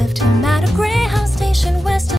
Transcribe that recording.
left him out of grace.